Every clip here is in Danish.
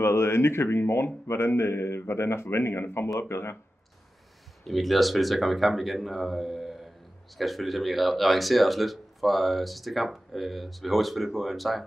Holved, Nykøbing i morgen. Hvordan, øh, hvordan er forventningerne frem mod opgavet her? Jamen, vi glæder os selvfølgelig til at komme i kamp igen, og øh, skal selvfølgelig simpelthen revancere os lidt fra øh, sidste kamp. Øh, så vi håber selvfølgelig på en sejr.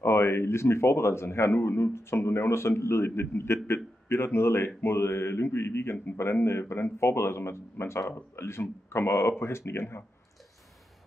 Og øh, ligesom i forberedelserne her, nu, nu som du nævner, så led et lidt, lidt bittert nederlag mod øh, Lyngby i weekenden. Hvordan, øh, hvordan forbereder man, man sig ligesom kommer op på hesten igen her?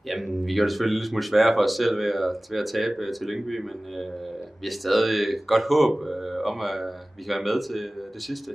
Jamen, vi gjorde det selvfølgelig lidt smule sværere for os selv ved at, ved at tabe øh, til Lyngby, men øh, vi har stadig godt håb øh, om, at vi kan være med til øh, det sidste.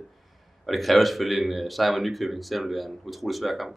Og det kræver selvfølgelig en øh, sejr mod Nykøbing, selvom det er en utrolig svær kamp.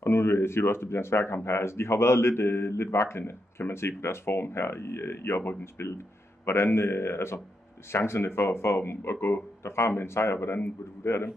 Og nu øh, siger du også, at det bliver en svær kamp her. Altså, de har været lidt, øh, lidt vaklende, kan man se på deres form her i, øh, i oprykningsspillet. Hvordan, øh, altså, chancerne for, for at gå derfra med en sejr, hvordan vil du vurdere dem?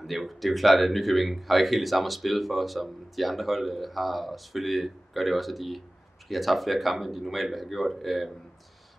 Jamen, det, er jo, det er jo klart, at Nykøbing har ikke helt det samme at spille for, som de andre hold øh, har, og selvfølgelig gør det også, at de måske har tabt flere kampe, end de normalt vil have gjort. Øhm,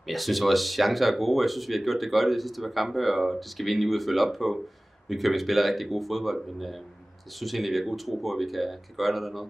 men jeg synes, at vores chancer er gode. Jeg synes, vi har gjort det godt i de sidste par kampe, og det skal vi egentlig ud og følge op på. Nykøbing spiller rigtig god fodbold, men øh, jeg synes egentlig, at vi har god tro på, at vi kan, kan gøre noget dernede.